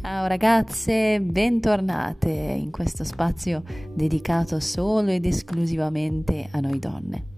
Ciao ragazze, bentornate in questo spazio dedicato solo ed esclusivamente a noi donne.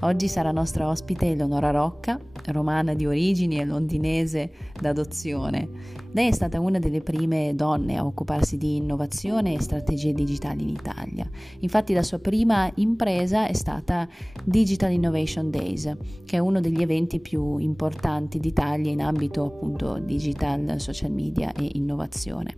Oggi sarà nostra ospite Eleonora Rocca, romana di origini e londinese d'adozione. Lei è stata una delle prime donne a occuparsi di innovazione e strategie digitali in Italia. Infatti la sua prima impresa è stata Digital Innovation Days, che è uno degli eventi più importanti d'Italia in ambito appunto digital, social media e innovazione.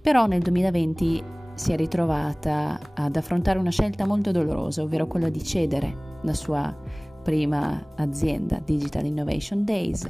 Però nel 2020 si è ritrovata ad affrontare una scelta molto dolorosa, ovvero quella di cedere la sua prima azienda, Digital Innovation Days,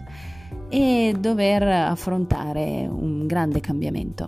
e dover affrontare un grande cambiamento.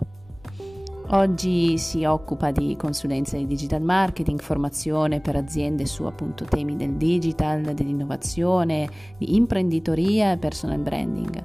Oggi si occupa di consulenza di digital marketing, formazione per aziende su appunto temi del digital, dell'innovazione, di imprenditoria e personal branding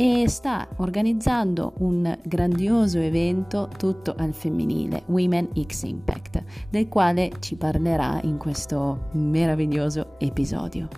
e sta organizzando un grandioso evento tutto al femminile, Women X Impact, del quale ci parlerà in questo meraviglioso episodio.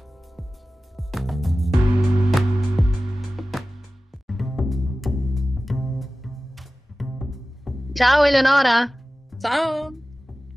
Ciao Eleonora! Ciao!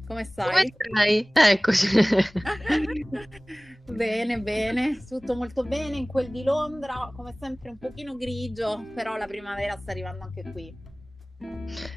Come stai? Come stai? Eccoci! Bene, bene, tutto molto bene in quel di Londra, come sempre un pochino grigio, però la primavera sta arrivando anche qui.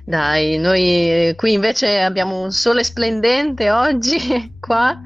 Dai, noi qui invece abbiamo un sole splendente oggi qua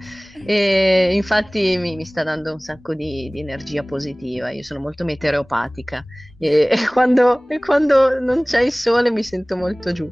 e infatti mi, mi sta dando un sacco di, di, energia positiva. Io sono molto meteoropatica e, e, quando, e quando non c'è il sole mi sento molto giù.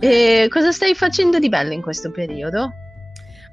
E cosa stai facendo di bello in questo periodo?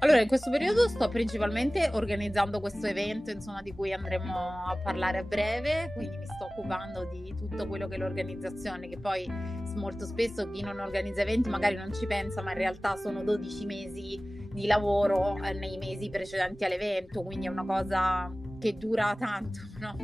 Allora, in questo periodo sto principalmente organizzando questo evento, insomma, di cui andremo a parlare a breve, quindi mi sto occupando di tutto quello che è l'organizzazione, che poi molto spesso chi non organizza eventi magari non ci pensa, ma in realtà sono 12 mesi di lavoro eh, nei mesi precedenti all'evento, quindi è una cosa che dura tanto, no?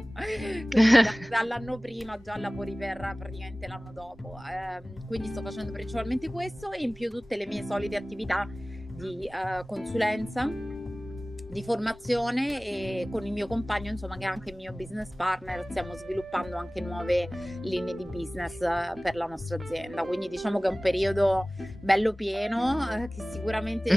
da, dall'anno prima già lavori per praticamente l'anno dopo. Eh, quindi sto facendo principalmente questo e in più tutte le mie solite attività di uh, consulenza, di formazione e con il mio compagno, insomma, che è anche il mio business partner, stiamo sviluppando anche nuove linee di business uh, per la nostra azienda. Quindi diciamo che è un periodo bello pieno uh, che sicuramente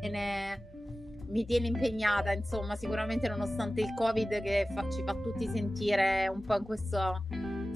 viene mi tiene impegnata, insomma, sicuramente nonostante il Covid che fa, ci fa tutti sentire un po' in questa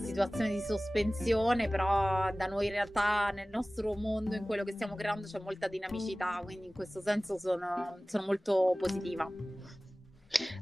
situazione di sospensione, però da noi in realtà nel nostro mondo, in quello che stiamo creando, c'è molta dinamicità, quindi in questo senso sono, sono molto positiva.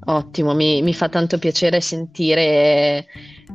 Ottimo, mi, mi, fa tanto piacere sentire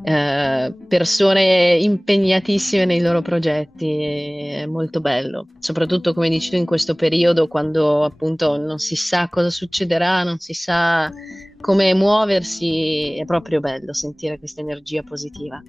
eh, persone impegnatissime nei loro progetti, è molto bello, soprattutto come dici tu in questo periodo quando appunto non si sa cosa succederà, non si sa come muoversi, è proprio bello sentire questa energia positiva.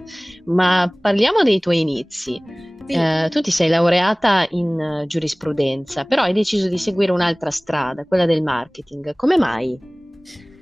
Ma parliamo dei tuoi inizi. Sì. Eh, tu ti sei laureata in giurisprudenza, però hai deciso di seguire un'altra strada, quella del marketing. Come mai?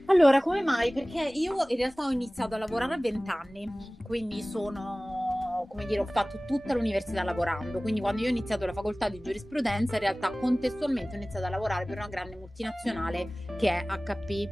Allora, come mai? Perché io in realtà ho iniziato a lavorare a 20 anni, quindi sono, come dire, ho fatto tutta l'università lavorando, quindi quando io ho iniziato la facoltà di giurisprudenza, in realtà contestualmente ho iniziato a lavorare per una grande multinazionale che è HP,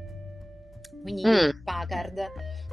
quindi mm. Packard.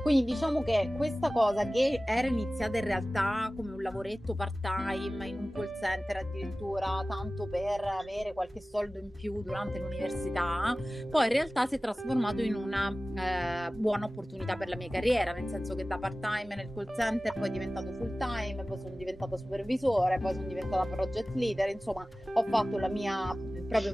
Quindi diciamo che questa cosa che era iniziata in realtà come un lavoretto part time in un call center addirittura, tanto per avere qualche soldo in più durante l'università, poi in realtà si è trasformato in una eh, buona opportunità per la mia carriera, nel senso che da part time nel call center poi è diventato full time, poi sono diventata supervisore, poi sono diventata project leader, insomma ho fatto la mia proprio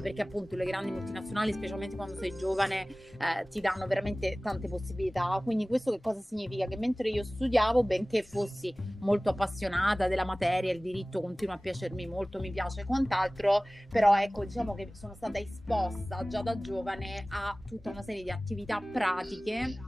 perché appunto le grandi multinazionali, specialmente quando sei giovane, eh, ti danno veramente tante possibilità. Quindi questo che cosa significa? Che mentre io studiavo, benché fossi molto appassionata della materia, il diritto continua a piacermi molto, mi piace e quant'altro, però ecco, diciamo che sono stata esposta già da giovane a tutta una serie di attività pratiche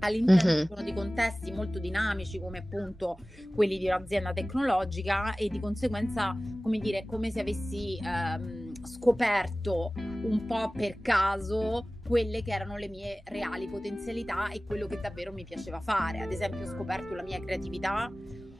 all'interno uh-huh. di contesti molto dinamici come appunto quelli di un'azienda tecnologica e di conseguenza come dire come se avessi ehm, scoperto un po' per caso quelle che erano le mie reali potenzialità e quello che davvero mi piaceva fare ad esempio ho scoperto la mia creatività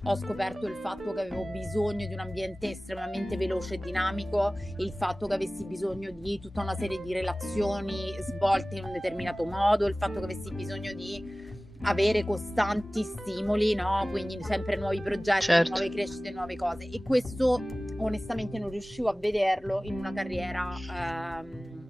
ho scoperto il fatto che avevo bisogno di un ambiente estremamente veloce e dinamico, il fatto che avessi bisogno di tutta una serie di relazioni svolte in un determinato modo, il fatto che avessi bisogno di avere costanti stimoli, no? Quindi sempre nuovi progetti, certo. nuove crescite, nuove cose. E questo onestamente non riuscivo a vederlo in una carriera. Ehm,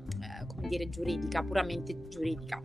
come dire, giuridica, puramente giuridica.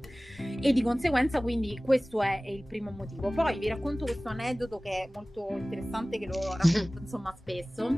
E di conseguenza, quindi, questo è, è, il primo motivo. Poi vi racconto questo aneddoto che è molto interessante, che lo racconto insomma spesso.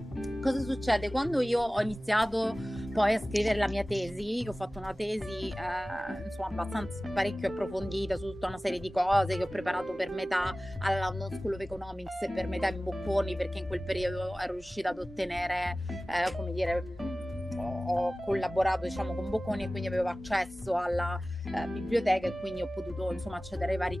Cosa succede? Quando io ho iniziato poi a scrivere la mia tesi, ho fatto una tesi eh, insomma abbastanza parecchio approfondita su tutta una serie di cose che ho preparato per metà alla London School of Economics e per metà in Bocconi perché in quel periodo ero riuscita ad ottenere, eh, come dire, ho collaborato diciamo con Bocconi e quindi avevo accesso alla eh, biblioteca e quindi ho potuto insomma accedere ai vari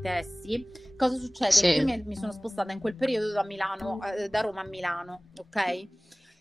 testi. Cosa succede? Sì. Mi, sono spostata in quel periodo da Milano, eh, da Roma a Milano, ok?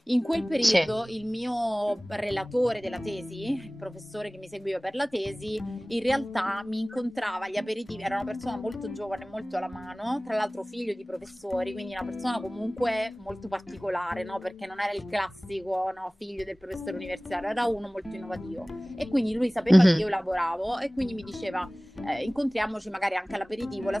In quel periodo sì. il mio relatore della tesi, il professore che mi seguiva per la tesi, in realtà mi incontrava agli aperitivi, era una persona molto giovane, molto alla mano, tra l'altro figlio di professori, quindi una persona comunque molto particolare, no? perché non era il classico no? figlio del professore universitario, era uno molto innovativo. E quindi lui sapeva mm-hmm. che io lavoravo e quindi mi diceva eh, incontriamoci magari anche all'aperitivo, la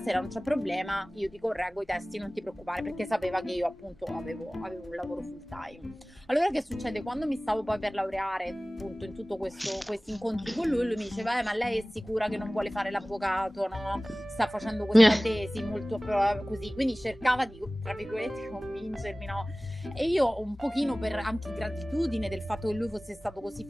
sera non c'è problema, io ti correggo i testi, non ti preoccupare, perché sapeva che io appunto avevo, avevo un lavoro full time. Allora che succede? Quando mi stavo poi per laureare, appunto, in tutto questo, questi incontri con lui, lui mi diceva, eh, ma lei è sicura che non vuole fare l'avvocato, no? Sta facendo questa tesi molto così, quindi cercava di, tra virgolette, convincermi, no? E io un pochino per anche gratitudine del fatto che lui fosse stato così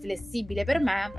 flessibile per me,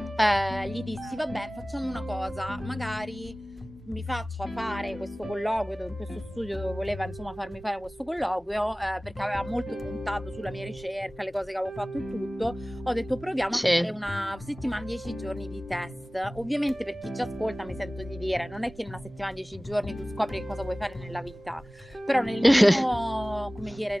eh, gli dissi, vabbè, facciamo una cosa, magari mi faccia fare questo colloquio in questo studio dove voleva insomma farmi fare questo colloquio eh, perché aveva molto puntato sulla mia ricerca, le cose che avevo fatto e tutto, ho detto proviamo sì. a fare una settimana 10 giorni di test. Ovviamente per chi ci ascolta mi sento di dire, non è che in una settimana 10 giorni tu scopri che cosa vuoi fare nella vita, però nel mio, come dire,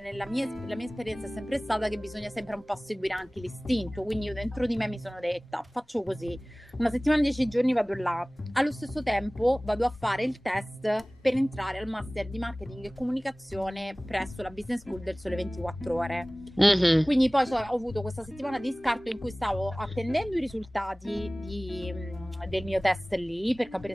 nella mia, la mia esperienza è sempre stata che bisogna sempre un po' seguire anche l'istinto, quindi io dentro di me mi sono detta faccio così, una settimana 10 giorni vado là, allo stesso tempo vado vado a fare il test per entrare al master di marketing e comunicazione presso la Business School del Sole 24 Ore. Mm-hmm. Quindi poi so, ho avuto questa settimana di scarto in cui stavo attendendo i risultati di, mm, del mio test lì per capire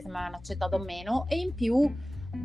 se mi avevano accettato o meno e in più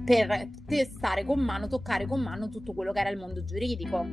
per testare con mano, toccare con mano tutto quello che era il mondo giuridico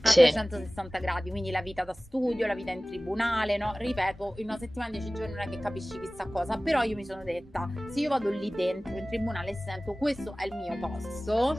a sì. 360 gradi, quindi la vita da studio, la vita in tribunale, no? Ripeto, in una settimana, dieci giorni non è che capisci chissà cosa, però io mi sono detta, se io vado lì dentro in tribunale e sento questo è il mio posto,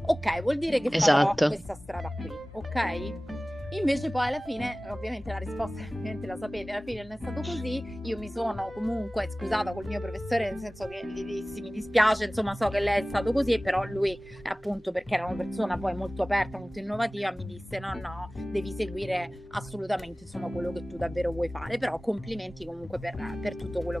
ok, vuol dire che esatto. farò questa strada qui, ok? Invece poi alla fine, ovviamente la risposta ovviamente la sapete, alla fine non è stato così, io mi sono comunque scusata col mio professore nel senso che gli dissi mi dispiace, insomma so che lei è stato così, però lui appunto perché era una persona poi molto aperta, molto innovativa, mi disse no no, devi seguire assolutamente insomma quello che tu davvero vuoi fare, però complimenti comunque per, per tutto quello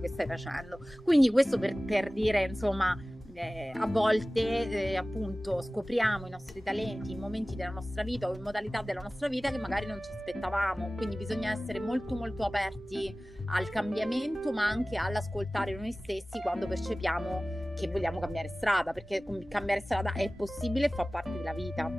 che stai facendo. Quindi questo per, per dire insomma eh, a volte eh, appunto scopriamo i nostri talenti in momenti della nostra vita o in modalità della nostra vita che magari non ci aspettavamo, quindi bisogna essere molto molto aperti al cambiamento ma anche all'ascoltare noi stessi quando percepiamo che vogliamo cambiare strada, perché cambiare strada è possibile e fa parte della vita.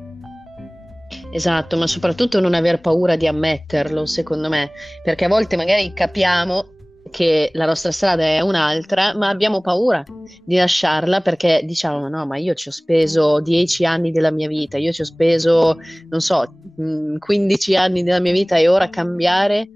Esatto, ma soprattutto non aver paura di ammetterlo, secondo me, perché a volte magari capiamo che la nostra strada è un'altra, ma abbiamo paura di lasciarla perché diciamo no, ma io ci ho speso dieci anni della mia vita, io ci ho speso, non so, 15 mm, anni della mia vita e ora cambiare. Eh.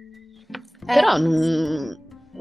Però mm,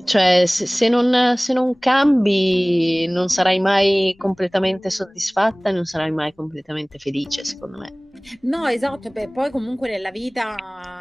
cioè, se, se, non, se, non, cambi non sarai mai completamente soddisfatta, non sarai mai completamente felice, secondo me. No, esatto, beh, poi comunque nella vita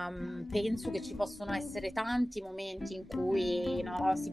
um, penso che ci possono essere tanti momenti in cui no, si,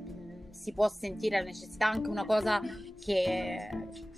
si, può sentire la necessità, anche una cosa che,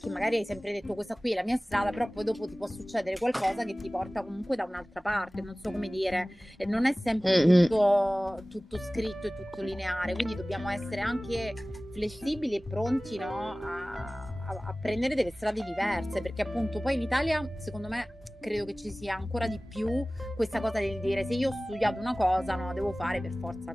che, magari hai sempre detto questa qui è la mia strada, però poi dopo ti può succedere qualcosa che ti porta comunque da un'altra parte, non so come dire, e non è sempre tutto, tutto, scritto e tutto lineare, quindi dobbiamo essere anche flessibili e pronti no, a a, a, prendere delle strade diverse, perché appunto poi in Italia, secondo me, credo che ci sia ancora di più questa cosa del dire se io ho studiato una cosa, no, devo fare per forza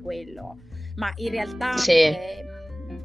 quello. Ma in realtà sì. è,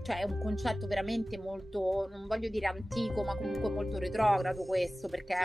cioè, è un concetto veramente molto, non voglio dire antico, ma comunque molto retrogrado questo, perché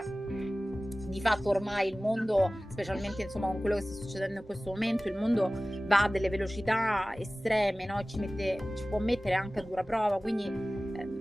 di fatto ormai il mondo, specialmente insomma con quello che sta succedendo in questo momento, il mondo va a delle velocità estreme, no? ci, mette, ci può mettere anche a dura prova, quindi ehm,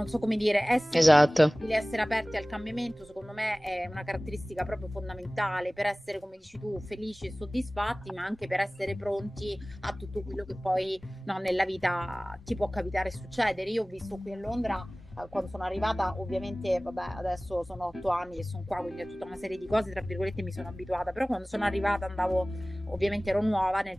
non so come dire, essere, esatto. essere aperti al cambiamento secondo me è una caratteristica proprio fondamentale per essere, come dici tu, felici e soddisfatti, ma anche per essere pronti a tutto quello che poi no, nella vita ti può capitare e succedere. Io ho visto qui a Londra quando sono arrivata, ovviamente, vabbè, adesso sono otto anni che sono qua, quindi ho tutta una serie di cose, tra virgolette, mi sono abituata, però quando sono arrivata andavo, ovviamente ero nuova nel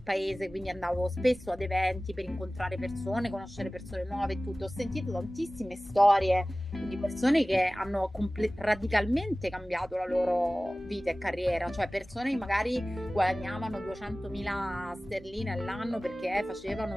paese, quindi andavo spesso ad eventi per incontrare persone, conoscere persone nuove e tutto. Ho sentito tantissime storie di persone che hanno comple- radicalmente cambiato la loro vita e carriera, cioè persone che magari guadagnavano 200.000 sterline all'anno perché facevano,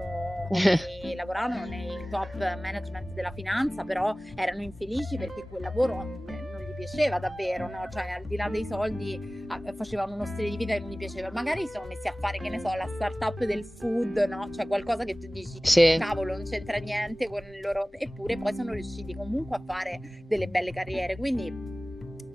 lavoravano nei top management della finanza, però erano infelici perché quel lavoro non gli piaceva davvero, no? Cioè, al di là dei soldi, ah, facevano uno stile di vita che non gli piaceva. Magari sono messi a fare, che ne so, la startup del food, no? Cioè, qualcosa che tu dici, sì. cavolo, non c'entra niente con il loro... Eppure poi sono riusciti comunque a fare delle belle carriere. Quindi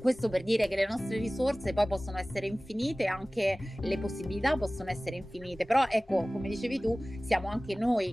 questo per dire che le nostre risorse poi possono essere infinite, anche le possibilità possono essere infinite, però ecco, come dicevi tu, siamo anche noi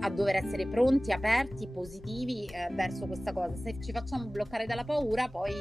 a dover essere pronti, aperti, positivi eh, verso questa cosa. Se ci facciamo bloccare dalla paura, poi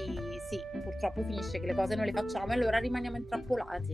sì, purtroppo finisce che le cose non le facciamo e allora rimaniamo intrappolati.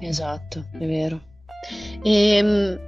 Esatto, è vero. E, ehm,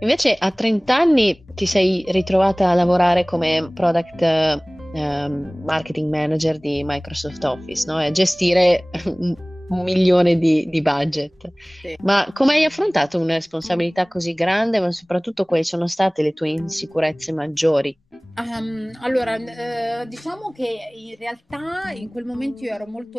invece a 30 anni ti sei ritrovata a lavorare come product um, marketing manager di Microsoft Office, no? E gestire un, un milione di, di budget. Sì. Ma come hai affrontato una responsabilità così grande, ma soprattutto quali sono state le tue insicurezze maggiori? Um, allora, eh, diciamo che in realtà in quel momento io ero molto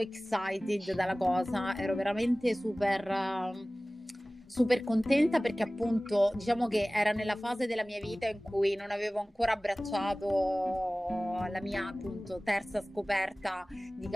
excited dalla cosa, ero veramente super... Uh, super contenta perché appunto diciamo che era nella fase della mia vita in cui non avevo ancora abbracciato la mia appunto terza scoperta di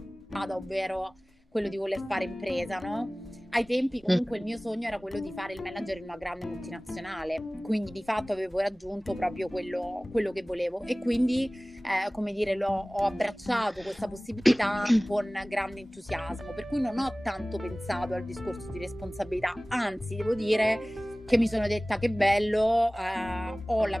strada, ovvero quello di voler fare impresa, no? Ai tempi mm. comunque il mio sogno era quello di fare il manager in una grande multinazionale, quindi di fatto avevo raggiunto proprio quello, quello che volevo e quindi, eh, come dire, ho abbracciato questa possibilità con grande entusiasmo, per cui non ho tanto pensato al discorso di responsabilità, anzi devo dire che mi sono detta che bello, eh, ho la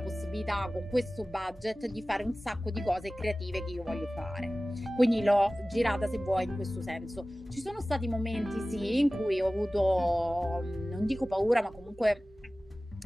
possibilità con questo budget di fare un sacco di cose creative che io voglio fare. Quindi l'ho girata se vuoi in questo senso. Ci sono stati momenti sì in cui ho avuto, non dico paura, ma comunque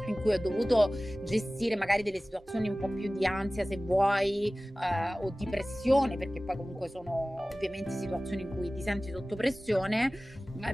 in cui ho dovuto gestire magari delle situazioni un po' più di ansia se vuoi eh, o di pressione perché poi comunque sono ovviamente situazioni in cui ti senti sotto pressione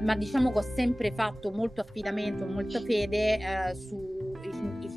ma diciamo che ho sempre fatto molto affidamento, molta fede eh, sul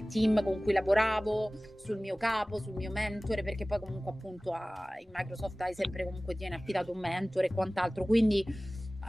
team con cui lavoravo, sul mio capo, sul mio mentore perché poi comunque appunto a, in Microsoft hai sempre comunque tiene affidato un mentore e quant'altro. Quindi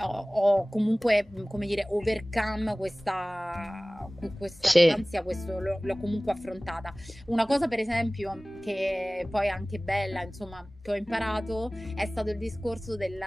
ho, ho comunque, come dire, overcome questa, questa sì. ansia, questo l'ho, l'ho, comunque affrontata. Una cosa, per esempio, che poi è anche bella, insomma, che ho imparato è stato il discorso del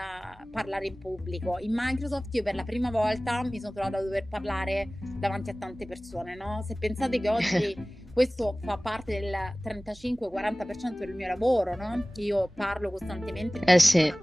parlare in pubblico. In Microsoft io per la prima volta mi sono trovata a dover parlare davanti a tante persone, no? Se pensate che oggi questo fa parte del 35-40% del mio lavoro, no? Io parlo costantemente. Eh sì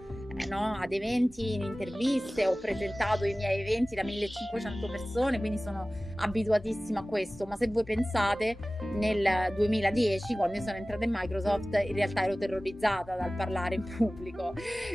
no? ad eventi, in interviste, ho presentato i miei eventi da 1500 persone, quindi sono abituatissima a questo, ma se voi pensate nel 2010, quando io sono entrata in Microsoft, in realtà ero terrorizzata dal parlare in pubblico,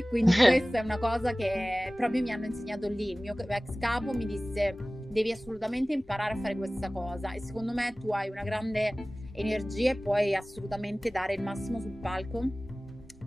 quindi questa è una cosa che proprio mi hanno insegnato lì, il mio ex capo mi disse devi assolutamente imparare a fare questa cosa e secondo me tu hai una grande energia e puoi assolutamente dare il massimo sul palco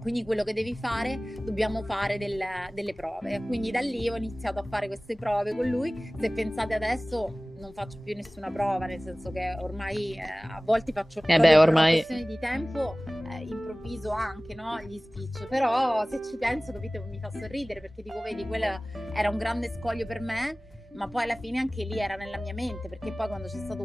quindi quello che devi fare, dobbiamo fare del, delle prove. Quindi da lì ho iniziato a fare queste prove con lui. Se pensate adesso non faccio più nessuna prova, nel senso che ormai eh, a volte faccio eh beh, ormai... per questione di tempo, eh, improvviso anche no, gli speech, però se ci penso capite mi fa sorridere perché dico vedi quello era un grande scoglio per me ma poi alla fine anche lì era nella mia mente, perché poi quando c'è stato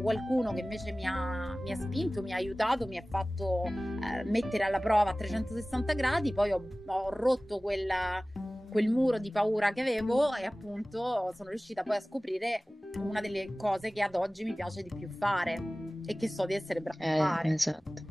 qualcuno che invece mi ha, mi ha spinto, mi ha aiutato, mi ha fatto eh, mettere alla prova a 360 gradi, poi ho, ho rotto quella, quel muro di paura che avevo e appunto sono riuscita poi a scoprire una delle cose che ad oggi mi piace di più fare e che so di essere brava eh, a fare. Esatto.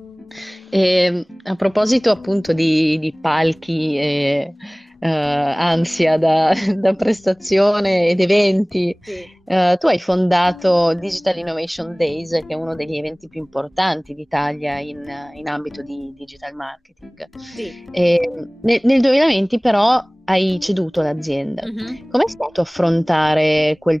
E, a proposito appunto di, di palchi e uh, ansia da, da, prestazione ed eventi. Sì. Uh, tu hai fondato Digital Innovation Days, che è uno degli eventi più importanti d'Italia in, in ambito di digital marketing. Sì. Nel, nel, 2020 però hai ceduto l'azienda. Mm-hmm. Com'è stato affrontare quel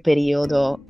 periodo?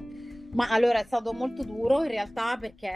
Ma allora è stato molto duro in realtà perché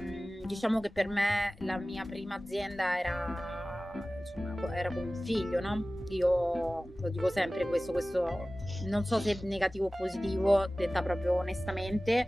mm, diciamo che per me la mia prima azienda era, insomma, era come un figlio, no? Io lo dico sempre questo, questo non so se negativo o positivo, detta proprio onestamente,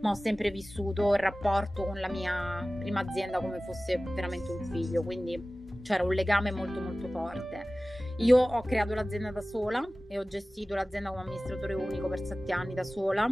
ma ho sempre vissuto il rapporto con la mia prima azienda come fosse veramente un figlio, quindi c'era un legame molto molto forte. Io ho creato l'azienda da sola e ho gestito l'azienda come amministratore unico per sette anni da sola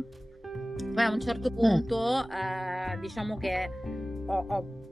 poi a un certo mm. punto, eh, diciamo che ho, ho,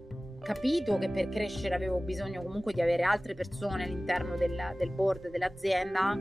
capito che per crescere avevo bisogno comunque di avere altre persone all'interno del, del board dell'azienda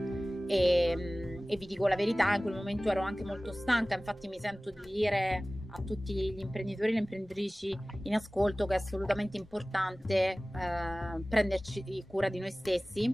e, mm, e, vi dico la verità, in quel momento ero anche molto stanca, infatti mi sento di dire a tutti gli imprenditori e le imprenditrici in ascolto che è assolutamente importante eh, prenderci cura di noi stessi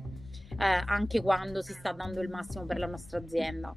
eh, anche quando si sta dando il massimo per la nostra azienda.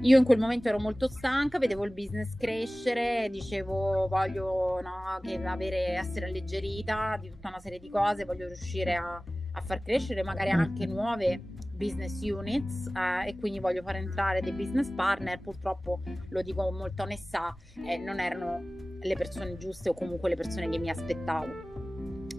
Io in quel momento ero molto stanca, vedevo il business crescere, dicevo voglio no, avere, essere alleggerita di tutta una serie di cose, voglio riuscire a, a far crescere magari anche nuove business units eh, e quindi voglio far entrare dei business partner. Purtroppo lo dico con molta onestà eh, non erano le persone giuste o comunque le persone che mi aspettavo.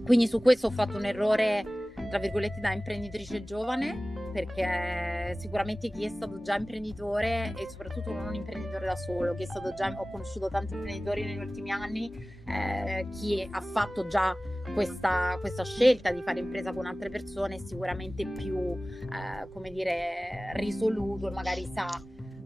Quindi su questo ho fatto un errore tra virgolette da imprenditrice giovane perché sicuramente chi è stato già imprenditore e soprattutto non un imprenditore da solo, chi è stato già, ho conosciuto tanti imprenditori negli ultimi anni, eh, chi ha fatto già questa, questa, scelta di fare impresa con altre persone è sicuramente più, eh, come dire, risoluto magari sa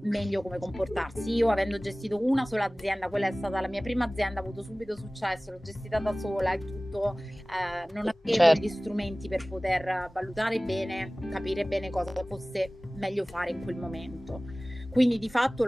meglio come comportarsi. Io avendo gestito una sola azienda, quella è stata la mia prima azienda, ho avuto subito successo, l'ho gestita da sola e tutto, eh, non avevo certo. gli strumenti per poter valutare bene, capire bene cosa fosse meglio fare in quel momento. Quindi di fatto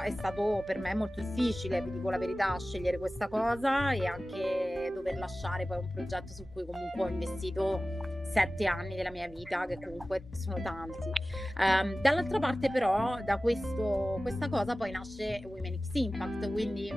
è stato per me molto difficile, vi dico la verità, scegliere questa cosa e anche dover lasciare poi un progetto su cui comunque ho investito sette anni della mia vita, che comunque sono tanti. Um, dall'altra parte però da questo, questa cosa poi nasce Women X Impact, quindi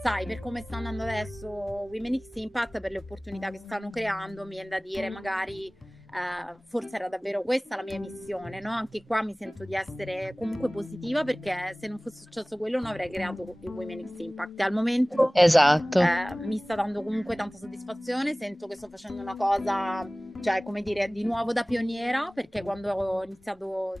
sai, per come sta andando adesso Women X Impact, per le opportunità che stanno creando, mi viene da dire magari Uh, forse era davvero questa la mia missione, no? Anche qua mi sento di essere comunque positiva perché se non fosse successo quello non avrei creato il Women X Impact. Al momento esatto. uh, mi sta dando comunque tanta soddisfazione, sento che sto facendo una cosa, cioè come dire, di nuovo da pioniera perché quando ho iniziato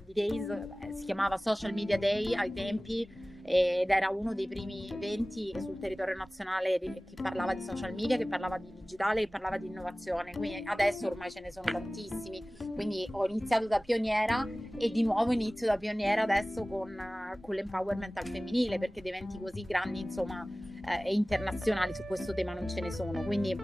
D-Days eh, si chiamava Social Media Day ai tempi ed era uno dei primi eventi sul territorio nazionale che parlava di social media, che parlava di digitale, che parlava di innovazione. Quindi adesso ormai ce ne sono tantissimi. Quindi ho iniziato da pioniera e di nuovo inizio da pioniera adesso con, con l'empowerment al femminile, perché di eventi così grandi, insomma, eh, e internazionali su questo tema non ce ne sono. Quindi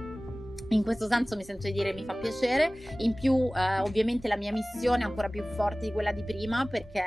in questo senso mi sento di dire mi fa piacere. In più, eh, ovviamente, la mia missione è ancora più forte di quella di prima perché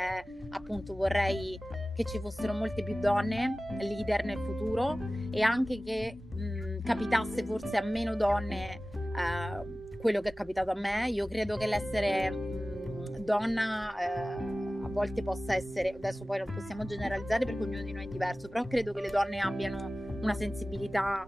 appunto vorrei che ci fossero molte più donne leader nel futuro e anche che mh, capitasse forse a meno donne eh, quello che è capitato a me. Io credo che l'essere mh, donna eh, a volte possa essere, adesso poi non possiamo generalizzare perché ognuno di noi è diverso, però credo che le donne abbiano una sensibilità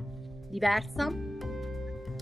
diversa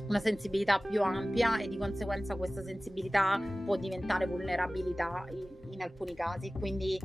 una sensibilità più ampia e di conseguenza questa sensibilità può diventare vulnerabilità in, in alcuni casi. Quindi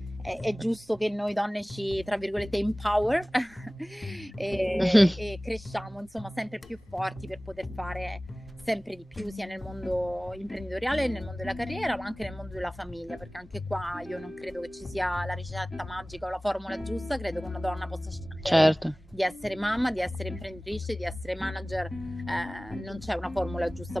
è, è, giusto che noi donne ci, tra virgolette, empower e, e, cresciamo insomma sempre più forti per poter fare sempre di più sia nel mondo imprenditoriale, nel mondo della carriera, ma anche nel mondo della famiglia, perché anche qua io non credo che ci sia la ricetta magica o la formula giusta, credo che una donna possa scegliere certo. di essere mamma, di essere imprenditrice, di essere manager, eh, non c'è una formula giusta,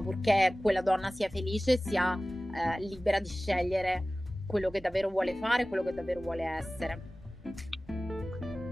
purché quella donna sia felice, sia eh, libera di scegliere quello che davvero vuole fare, quello che davvero vuole essere.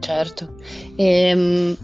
Certo. Ehm,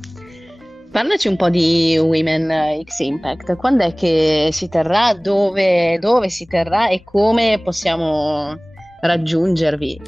parlaci un po' di Women X Impact. Quando è che si terrà? Dove, dove si terrà e come possiamo raggiungervi?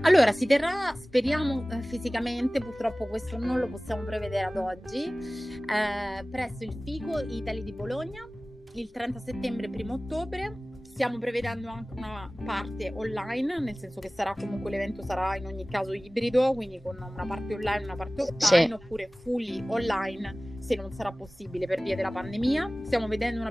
Allora, si terrà, speriamo eh, fisicamente, purtroppo questo non lo possiamo prevedere ad oggi, eh, presso il FICO Italy di Bologna, il 30 settembre e 1 ottobre stiamo prevedendo anche una parte online, nel senso che sarà comunque l'evento sarà in ogni caso ibrido, quindi con una parte online e una parte offline, sì. oppure fully online se non sarà possibile per via della pandemia. Stiamo vedendo una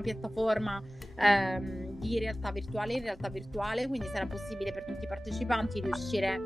piattaforma ehm, di realtà virtuale in realtà virtuale, quindi sarà possibile per tutti i partecipanti riuscire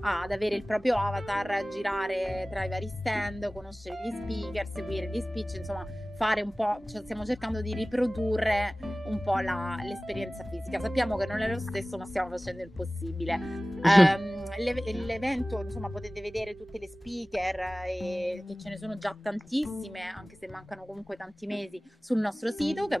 ad avere il proprio avatar, girare tra i vari stand, conoscere gli speaker, seguire gli speech, insomma fare un po', cioè stiamo cercando di riprodurre un po' la, l'esperienza fisica. Sappiamo che non è lo stesso, ma stiamo facendo il possibile. um, l'evento, insomma, potete vedere tutte le speaker, e, che ce ne sono già tantissime, anche se mancano comunque tanti mesi, sul nostro sito che è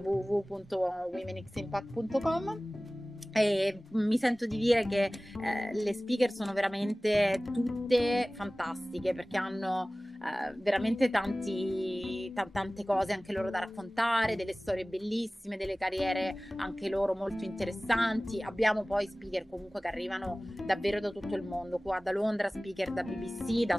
www.womenximpact.com. E mi sento di dire che eh, le speaker sono veramente tutte fantastiche perché hanno eh, veramente tanti, t- tante cose anche loro da raccontare, delle storie bellissime, delle carriere anche loro molto interessanti. Abbiamo poi speaker comunque che arrivano davvero da tutto il mondo, qua da Londra, speaker da BBC, da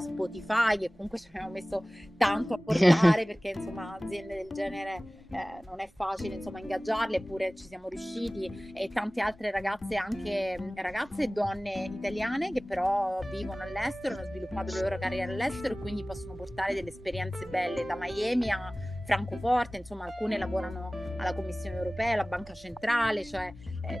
Spotify, e comunque ci abbiamo messo tanto a portare perché insomma aziende del genere eh, non è facile insomma ingaggiarle, eppure ci siamo riusciti e tante altre ragazze, anche ragazze e donne italiane che però vivono all'estero, hanno sviluppato le loro carriere all'estero e quindi possono possono portare delle esperienze belle da Miami a Francoforte, insomma alcune lavorano alla Commissione europea, alla Banca Centrale, cioè eh,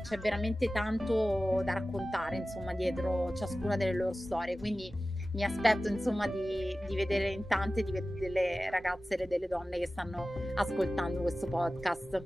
c'è veramente tanto da raccontare insomma dietro ciascuna delle loro storie, quindi mi aspetto insomma di, di vedere in tante di, delle ragazze e delle donne che stanno ascoltando questo podcast.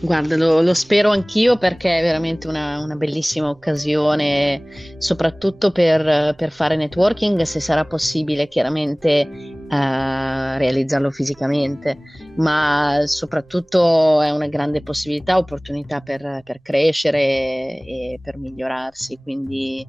Guarda, lo, lo, spero anch'io perché è veramente una, una bellissima occasione, soprattutto per, per, fare networking, se sarà possibile chiaramente uh, realizzarlo fisicamente, ma soprattutto è una grande possibilità, opportunità per, per crescere e per migliorarsi, quindi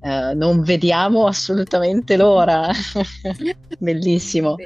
uh, non vediamo assolutamente l'ora. Bellissimo.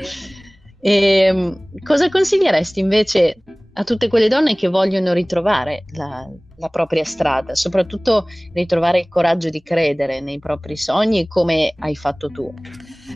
E, ehm, cosa consiglieresti invece a tutte quelle donne che vogliono ritrovare la, la, propria strada, soprattutto ritrovare il coraggio di credere nei propri sogni come hai fatto tu?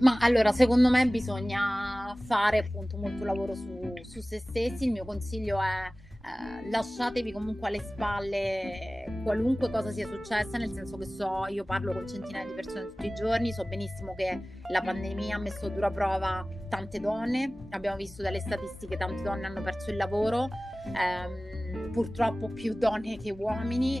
Ma allora, secondo me bisogna fare appunto molto lavoro su, su se stessi. Il mio consiglio è eh, lasciatevi comunque alle spalle qualunque cosa sia successa, nel senso che so, io parlo con centinaia di persone tutti i giorni, so benissimo che la pandemia ha messo a dura prova tante donne, abbiamo visto dalle statistiche tante donne hanno perso il lavoro. Ehm, purtroppo più donne che uomini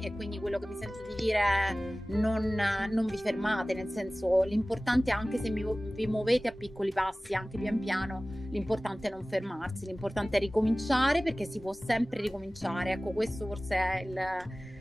e quindi quello che mi sento di dire è non, non vi fermate, nel senso l'importante anche se mi, vi muovete a piccoli passi, anche pian piano, l'importante è non fermarsi, l'importante è ricominciare perché si può sempre ricominciare, ecco questo forse è il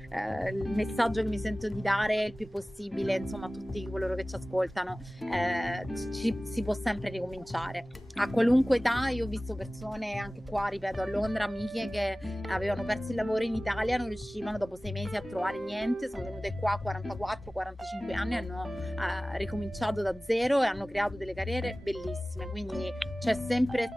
eh, il messaggio che mi sento di dare il più possibile insomma a tutti coloro che ci ascoltano eh, ci, si può sempre ricominciare. A qualunque età io ho visto persone anche qua ripeto a Londra amiche che avevano perso il lavoro in Italia non riuscivano dopo sei mesi a trovare niente sono venute qua a 44-45 anni hanno eh, ricominciato da zero e hanno creato delle carriere bellissime. Quindi c'è sempre,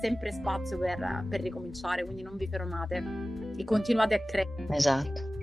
sempre spazio per, per ricominciare quindi non vi fermate e continuate a credere esatto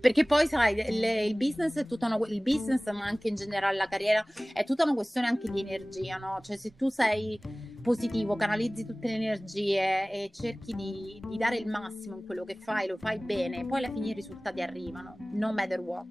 perché poi, sai, le, il business è tutta una, il business, ma anche in generale la carriera, è tutta una questione anche di energia, no? Cioè, se tu sei positivo, canalizzi tutte le energie e cerchi di, di dare il massimo in quello che fai, lo fai bene, poi alla fine i risultati arrivano, no matter what.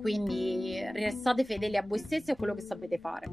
Quindi restate fedeli a voi stessi e a quello che sapete fare.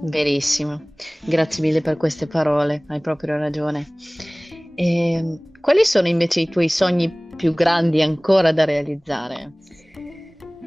Verissimo, grazie mille per queste parole, hai proprio ragione. E, ehm, quali sono invece i tuoi sogni più grandi ancora da realizzare?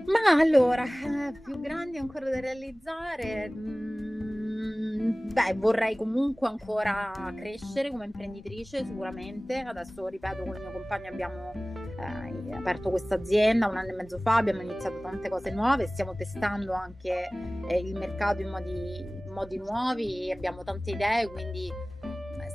Ma allora, eh, più grandi ancora da realizzare, mm, beh, vorrei comunque ancora crescere come imprenditrice sicuramente. Adesso, ripeto, con il mio compagno abbiamo eh, aperto questa azienda un anno e mezzo fa, abbiamo iniziato tante cose nuove, stiamo testando anche eh, il mercato in modi, in modi nuovi, abbiamo tante idee, quindi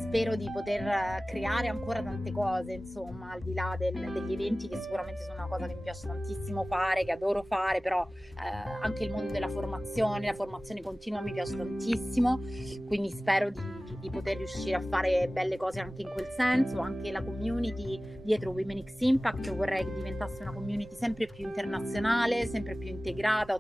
spero di poter eh, creare ancora tante cose, insomma, al di là del, degli eventi che sicuramente sono una cosa che mi piace tantissimo fare, che adoro fare, però eh, anche il mondo della formazione, la formazione continua mi piace tantissimo, quindi spero di, di, poter riuscire a fare belle cose anche in quel senso, anche la community dietro Women X Impact vorrei che diventasse una community sempre più internazionale, sempre più integrata, ho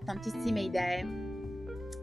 tantissime idee.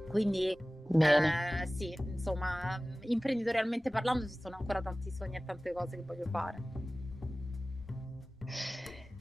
Quindi eh, sì, insomma, imprenditorialmente parlando ci sono ancora tanti sogni e tante cose che voglio fare.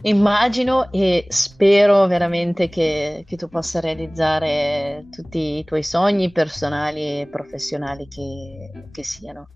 Immagino e spero veramente che, che tu possa realizzare tutti i tuoi sogni personali e professionali che, che siano.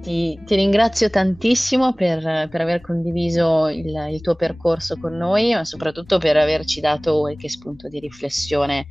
Ti, ti, ringrazio tantissimo per, per aver condiviso il, il, tuo percorso con noi, ma soprattutto per averci dato qualche spunto di riflessione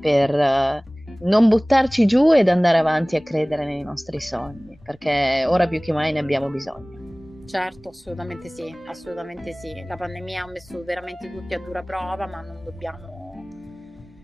per non buttarci giù ed andare avanti a credere nei nostri sogni, perché ora più che mai ne abbiamo bisogno. Certo, assolutamente sì, assolutamente sì. La pandemia ha messo veramente tutti a dura prova, ma non dobbiamo,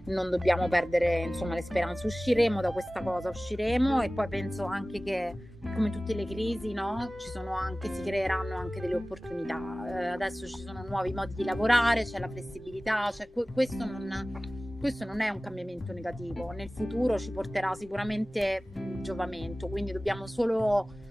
non dobbiamo perdere insomma, le speranze. Usciremo da questa cosa, usciremo e poi penso anche che come tutte le crisi, no? Anche, si creeranno anche delle opportunità. Eh, adesso ci sono nuovi modi di lavorare, c'è la flessibilità, cioè, questo non, questo non è un cambiamento negativo, nel futuro ci porterà sicuramente giovamento, quindi dobbiamo solo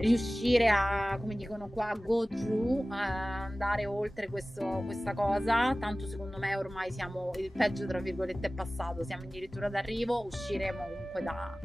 riuscire a, come dicono qua, go through, a andare oltre questo, questa cosa. Tanto secondo me ormai siamo, il peggio tra virgolette è passato, siamo addirittura d'arrivo, usciremo comunque da,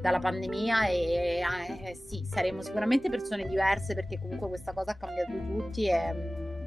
dalla pandemia e eh, sì, saremo sicuramente persone diverse perché comunque questa cosa ha cambiato tutti e,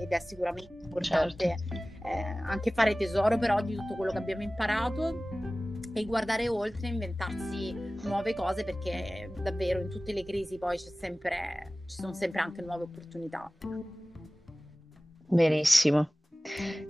ed è sicuramente importante certo. eh, anche fare tesoro però di tutto quello che abbiamo imparato e guardare oltre, inventarsi nuove cose perché davvero in tutte le crisi poi c'è sempre, ci sono sempre anche nuove opportunità. Benissimo.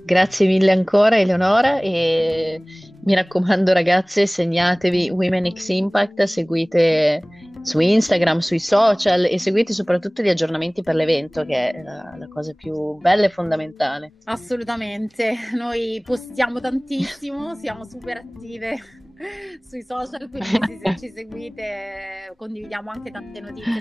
Grazie mille ancora Eleonora e mi raccomando ragazze segnatevi Women X Impact, seguite su Instagram, sui social e seguite soprattutto gli aggiornamenti per l'evento che è la, la, cosa più bella e fondamentale. Assolutamente, noi postiamo tantissimo, siamo super attive sui social, quindi se ci seguite condividiamo anche tante notizie,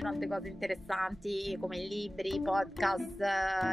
tante cose interessanti come libri, podcast,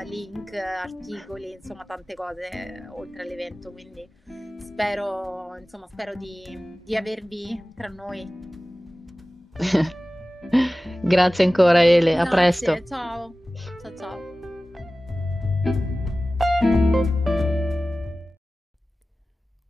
link, articoli, insomma tante cose oltre all'evento, quindi spero, insomma, spero di, di avervi tra noi. Grazie ancora Ele, Grazie, a presto. Ciao, ciao ciao.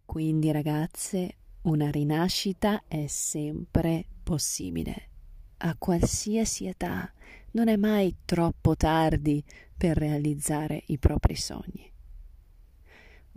Quindi ragazze, una rinascita è sempre possibile, a qualsiasi età. Non è mai troppo tardi per realizzare i propri sogni.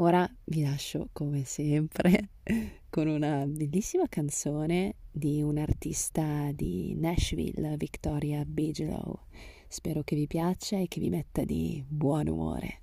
Ora vi lascio come sempre con una bellissima canzone di un'artista di Nashville, Victoria Bigelow. Spero che vi piaccia e che vi metta di buon umore.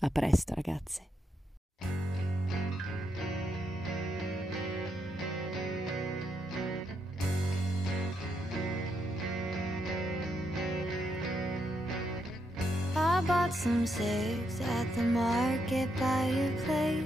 A presto ragazze. Bought some cigs at the market by your place.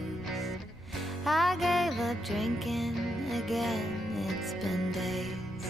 I gave up drinking again, it's been days.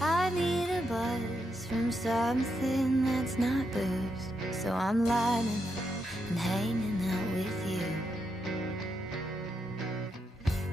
I need a buzz from something that's not booze. So I'm lining up and hanging out with you.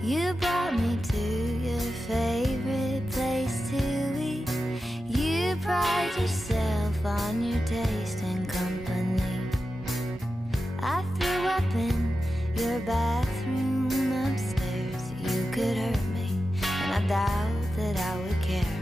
You brought me to your favorite place to eat. You pride yourself on your taste and company. I threw up in your bathroom upstairs. You could hurt me, and I doubt that I would care.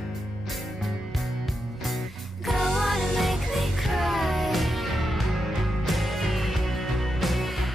Go on and make me cry.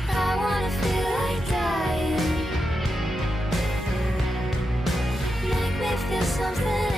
I wanna feel like dying. Make me feel something,